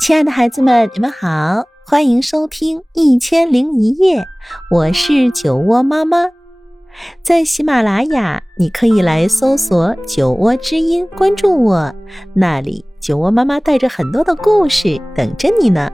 亲爱的孩子们，你们好，欢迎收听《一千零一夜》，我是酒窝妈妈。在喜马拉雅，你可以来搜索“酒窝之音”，关注我，那里酒窝妈妈带着很多的故事等着你呢。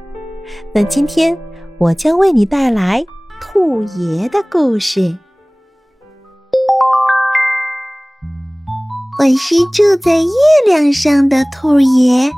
那今天我将为你带来兔爷的故事。我是住在月亮上的兔爷，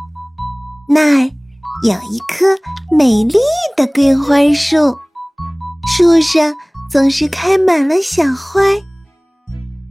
那儿有一棵美丽的桂花树，树上总是开满了小花。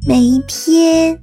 每一天，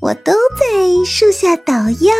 我都在树下捣药。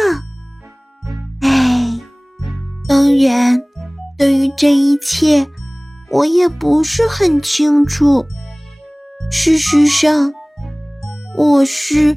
哎，当然，对于这一切，我也不是很清楚。事实上，我是。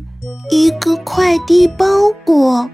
一个快递包裹，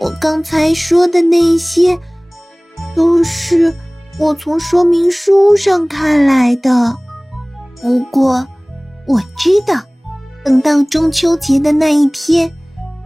我刚才说的那些，都是我从说明书上看来的。不过，我知道，等到中秋节的那一天，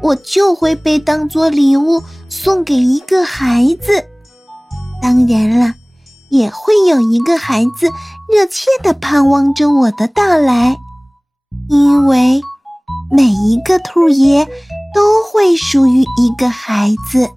我就会被当做礼物送给一个孩子。当然了，也会有一个孩子热切的盼望着我的到来，因为。每一个兔爷会属于一个孩子，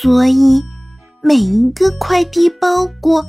所以每一个快递包裹，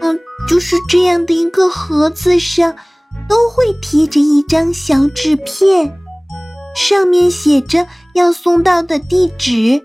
嗯，就是这样的一个盒子上，都会贴着一张小纸片，上面写着要送到的地址。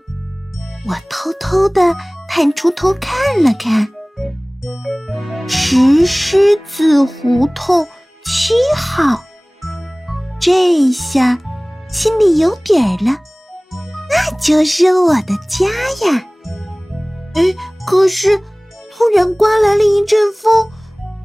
我偷偷的探出头看了看，石狮子胡同七号。这下心里有底儿了，那 就是我的家呀！哎，可是突然刮来了一阵风，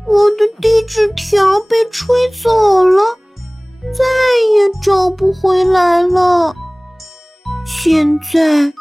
我的地址条被吹走了，再也找不回来了。现在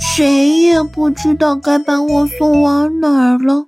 谁也不知道该把我送往哪儿了。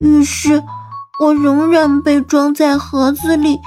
于是，我仍然被装在盒子里。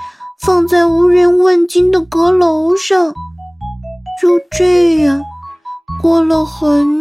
放在无人问津的阁楼上，就这样过了很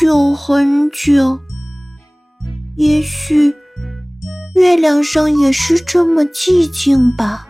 久很久。也许月亮上也是这么寂静吧。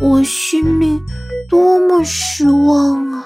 我心里多么失望啊！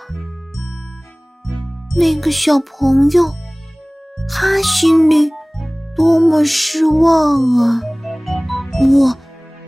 那个小朋友，他心里多么失望啊！我。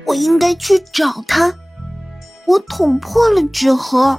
我应该去找他。我捅破了纸盒，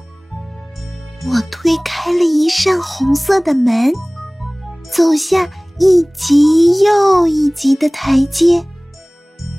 我推开了一扇红色的门，走下一级又一级的台阶。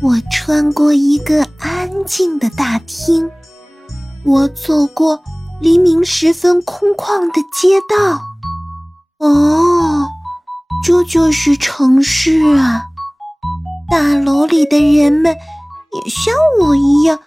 我穿过一个安静的大厅，我走过黎明时分空旷的街道。哦，这就是城市啊！大楼里的人们。也像我一样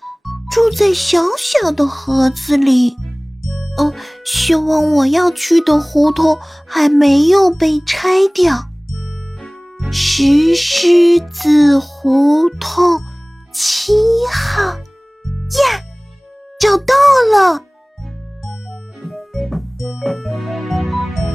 住在小小的盒子里。哦，希望我要去的胡同还没有被拆掉。石狮子胡同七号呀，找到了！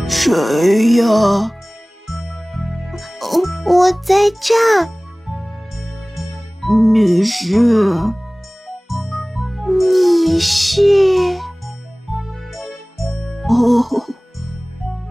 谁呀？哦，我在这儿。你是？你是？哦，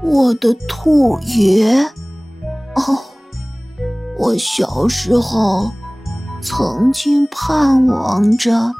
我的兔爷。哦，我小时候曾经盼望着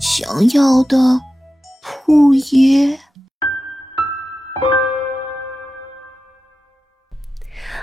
想要的兔爷。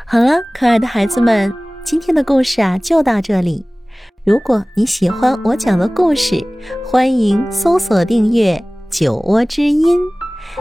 好了，可爱的孩子们，今天的故事啊，就到这里。如果你喜欢我讲的故事，欢迎搜索订阅“酒窝之音”，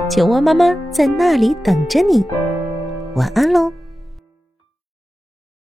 酒窝妈妈在那里等着你。晚安喽。